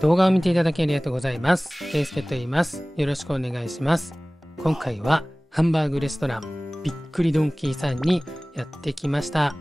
動画を見ていただきありがとうございます。ケイスケと言います。よろしくお願いします。今回はハンバーグレストランびっくりドンキーさんにやってきました。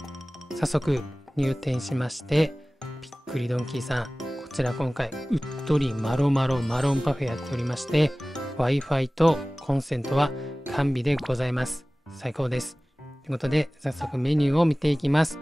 早速入店しまして、びっくりドンキーさん、こちら今回うっとりマロマロマロンパフェやっておりまして、Wi-Fi とコンセントは完備でございます。最高です。ということで、早速メニューを見ていきます。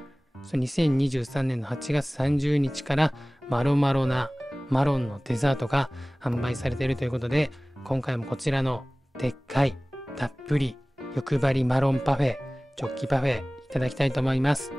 2023年の8月30日からマロマロなマロンのデザートが販売されているということで今回もこちらのでっかいたっぷり欲張りマロンパフェジョッキパフェいただきたいと思います。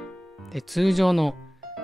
で通常の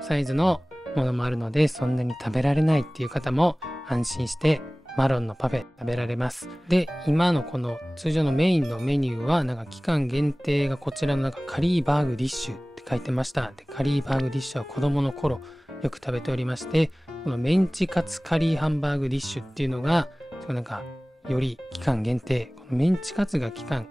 サイズのものもあるのでそんなに食べられないっていう方も安心してマロンのパフェ食べられます。で今のこの通常のメインのメニューはなんか期間限定がこちらのなんかカリーバーグディッシュって書いてました。でカリーバーグディッシュは子供の頃よく食べておりましてこのメンチカツカリーハンバーグディッシュっていうのがなんかより期間限定このメンチカツが期間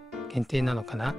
限定なのかな？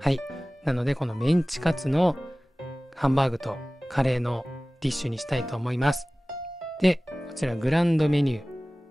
はい。なのでこのメンチカツのハンバーグとカレーのディッシュにしたいと思います。でこちらグランドメニュー。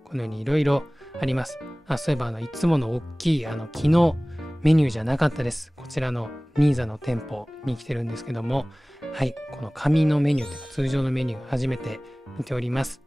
このようにいろいろあります。あそういえばあのいつもの大きいあの昨日メニューじゃなかったです。こちらのニーザの店舗に来てるんですけども。はいこの紙のメニューというか通常のメニュー初めて見ております。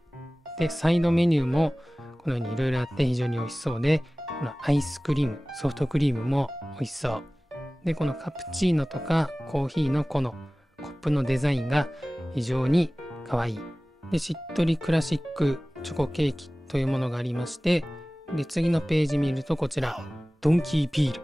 でサイドメニューもこのようにいろいろあって非常に美味しそうでこのアイスクリームソフトクリームも美味しそう。でこのカプチーノとかコーヒーのこのコップのデザインが非常に可愛い。でしっとりクラシックチョコケーキというものがありましてで次のページ見るとこちらドンキービール。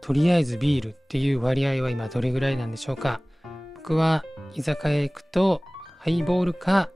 とりあえずビールっていう割合は今どれぐらいなんでしょうか。僕は居酒屋へ行くとハイボールか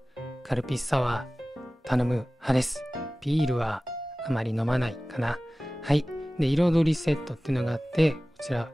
カルピスサワー頼む派です。ビールはあまり飲まないかな。はい。で彩りセットっていうのがあってこちら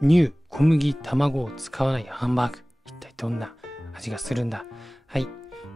乳小麦卵を使わないハンバーグ。一体どんな味がするんだ。はい。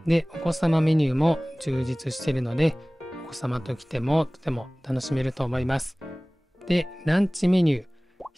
でお子様メニューも充実してるのでお子様と来てもとても楽しめると思います。でランチメニューい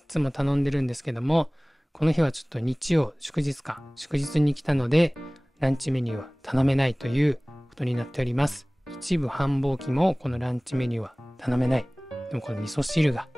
つも頼んでるんですけどもこの日はちょっと日曜祝日か祝日に来たのでランチメニューは頼めないということになっております。一部繁忙期もこのランチメニューは頼めない。でもこの味噌汁が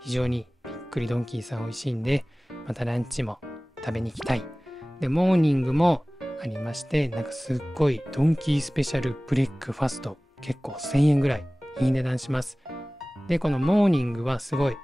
非常にびっくりドンキーさん美味しいんでまたランチも食べに行きたい。でモーニングもありましてなんかすっごいドンキースペシャルブレックファスト結構1000円ぐらいいい値段します。でこのモーニングはすごい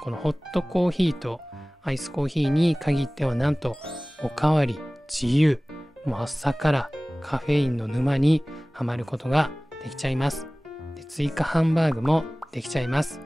このホットコーヒーとアイスコーヒーに限ってはなんとおかわり自由。もう朝からカフェインの沼にはまることができちゃいます。で追加ハンバーグもできちゃいます。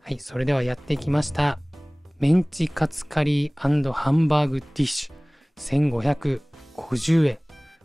はいそれではやってきました。メンチカツカリーハンバーグディッシュ。1550円。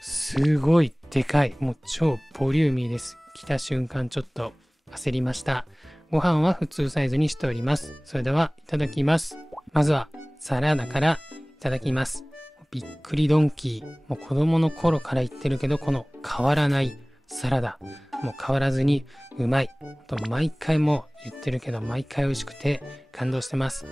すごいでかい。もう超ボリューミーです。来た瞬間ちょっと焦りました。ご飯は普通サイズにしております。それではいただきます。まずはサラダからいただきます。びっくりドンキー。もう子供の頃から言ってるけどこの変わらないサラダ。もう変わらずにうまい。と毎回も言ってるけど毎回美味しくて感動してます。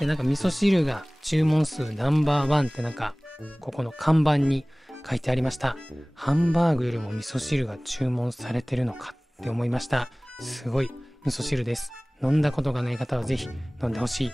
でなんか味噌汁が注文数ナンバーワンってなんかここの看板に書いてありました。ハンバーグよりも味噌汁が注文されてるのかって思いました。すごい。味噌汁です。飲んだことがない方はぜひ飲んでほしい。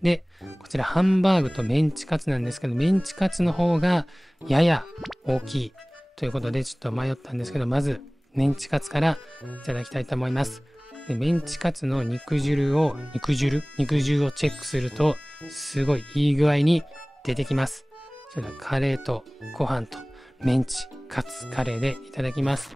でこちらハンバーグとメンチカツなんですけどメンチカツの方がやや大きいということでちょっと迷ったんですけどまずメンチカツからいただきたいと思います。でメンチカツの肉汁を肉汁？肉汁をチェックするとすごいいい具合に出てきます。それではカレーとご飯とメンチカツカレーでいただきます。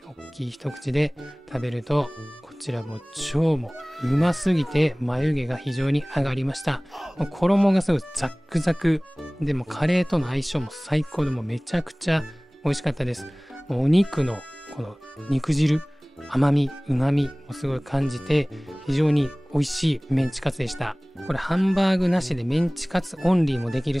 大きい一口で食べるとこちらも超もうますぎて眉毛が非常に上がりました。もう衣がすごいザックザク。でもカレーとの相性も最高でもめちゃくちゃ美味しかったです。もうお肉のこの肉汁甘みうまみもすごい感じて非常に美味しいメンチカツでした。これハンバーグなしでメンチカツオンリーもできる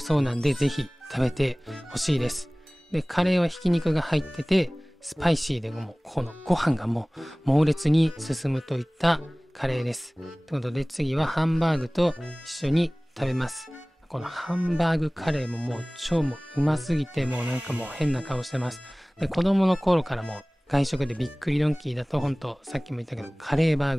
そうなんでぜひ食べてほしいです。でカレーはひき肉が入っててスパイシーでもこのご飯がもう猛烈に進むといったカレーです。ということで次はハンバーグと一緒に食べます。このハンバーグカレーももう超もうますぎてもうなんかもう変な顔してます。で子供の頃からも外食でびっくりドンキーだと本当さっきも言ったけどカレーバー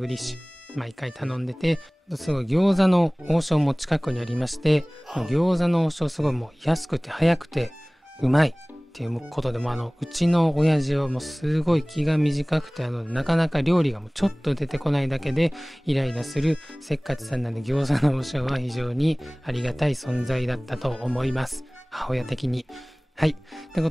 グディッシュ毎回頼んでてすごい餃子の王将も近くにありまして餃子の王将すごいもう安くて早くてうまいていうことでもあのうちの親父はもうすごい気が短くてあのなかなか料理がもうちょっと出てこないだけでイライラするせっかちさんなんで餃子の王将は非常にありがたい存在だったと思います母親的にはい。というこ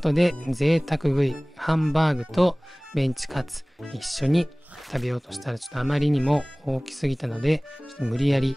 とで、贅沢食い、ハンバーグとメンチカツ一緒に食べようとしたら、ちょっとあまりにも大きすぎたので、ちょっと無理やり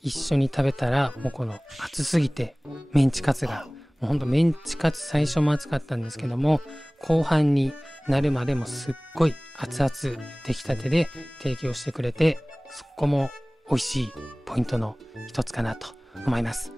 一緒に食べたら、もうこの熱すぎて、メンチカツが、もうほんとメンチカツ最初も熱かったんですけども、後半になるまでもすっごい熱々出来たてで提供してくれて、そこも美味しいポイントの一つかなと思います。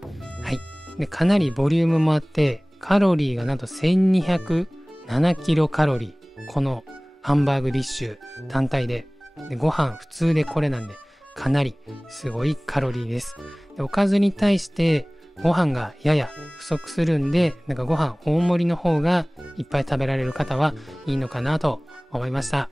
はい。で、かなりボリュームもあって、カロリーがなんと1207キロカロリー。このハンバーグディッシュ単体で。でご飯普通でこれなんで、かなりすごいカロリーです。でおかずに対してご飯がやや不足するんで、なんかご飯大盛りの方がいっぱい食べられる方はいいのかなと思いました。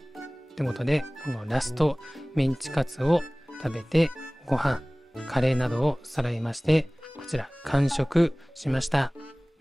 ということで、このラストメンチカツを食べてご飯、カレーなどをさらいまして、こちら完食しました。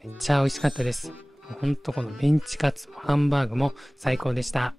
めっちゃ美味しかったです。ほんとこのメンチカツもハンバーグも最高でした。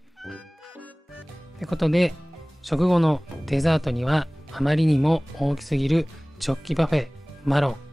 ってことで、食後のデザートにはあまりにも大きすぎるジョッキパフェマロン。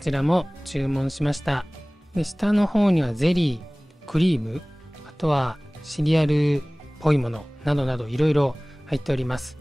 ちらも注文しました。で下の方にはゼリー、クリーム、あとはシリアルっぽいものなどなどいろいろ入っております。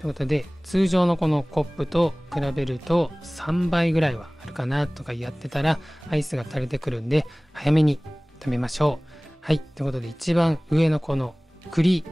ということで通常のこのコップと比べると3倍ぐらいはあるかなとかやってたらアイスが垂れてくるんで早めに食べましょう。はい。ということで一番上のこの栗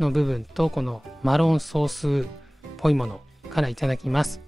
の部分とこのマロンソースっぽいものからいただきます。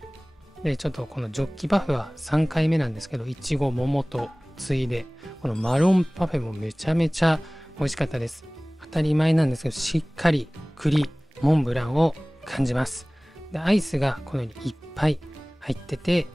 で、ちょっとこのジョッキパフェは3回目なんですけど、いちご、桃とついで、このマロンパフェもめちゃめちゃ美味しかったです。当たり前なんですけど、しっかり栗、モンブランを感じます。で、アイスがこのようにいっぱい入ってて、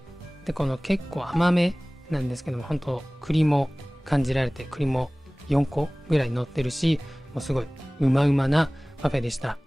で、この結構甘めなんですけども、本当栗も感じられて、栗も4個ぐらい乗ってるし、もうすごいうまうまなパフェでした。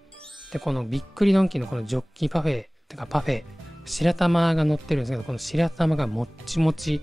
で、このびっくりドンキーのこのジョッキパフェ、てかパフェ、白玉が乗ってるんですけど、この白玉がもっちもち、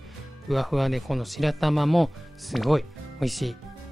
ふわふわで、この白玉もすごい美味し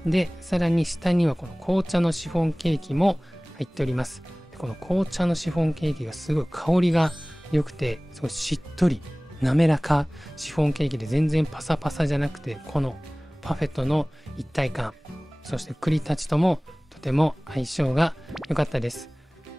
い。で、さらに下にはこの紅茶のシフォンケーキも入っております。この紅茶のシフォンケーキがすごい香りが良くて、すごいしっとり、滑らかシフォンケーキで全然パサパサじゃなくて、このパフェとの一体感、そして栗たちともとても相性が良かったです。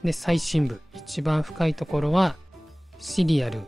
で、最深部、一番深いところはシリアル、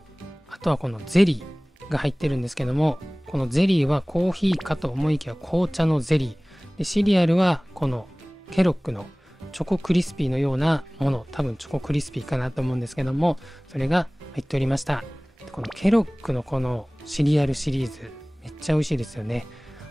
あとはこのゼリーが入ってるんですけども、このゼリーはコーヒーかと思いきや紅茶のゼリー。でシリアルはこのケロックのチョコクリスピーのようなもの、多分チョコクリスピーかなと思うんですけども、それが入っておりました。このケロックのこのシリアルシリーズ、めっちゃ美味しいですよね。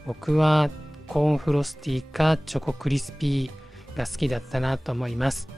僕はコーンフロスティーかチョコクリスピーが好きだったなと思います。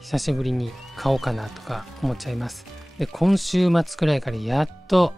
久しぶりに買おうかなとか思っちゃいます。で、今週末くらいからやっと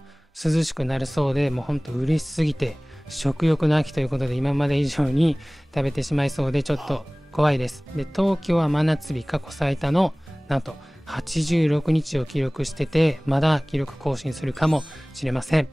涼しくなるそうで、もうほんと嬉しすぎて、食欲の秋ということで今まで以上に食べてしまいそうで、ちょっと怖いです。で、東京は真夏日過去最多の、なんと86日を記録してて、まだ記録更新するかもしれません。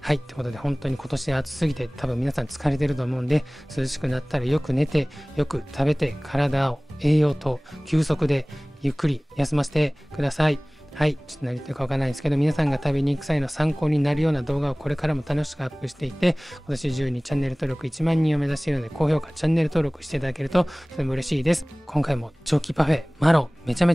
はい。ってことで、本当に今年暑すぎて、多分皆さん疲れてると思うんで、涼しくなったらよく寝て、よく食べて、体を栄養と休息でゆっくり休ませてください。はい、ちょっと何言ってるかわからないですけど、皆さんが食べに行く際の参考になるような動画をこれからも楽しくアップしていて、今年中にチャンネル登録1万人を目指しているので、高評価、チャンネル登録していただけるととても嬉しいです。今回も蒸気パフェ、マロン、めちゃめ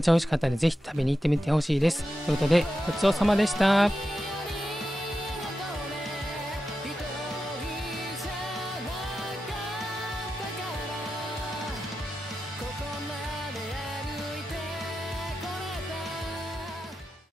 ちゃ美味しかったので、ぜひ食べに行ってみてほしいです。ということで、ごちそうさまでした。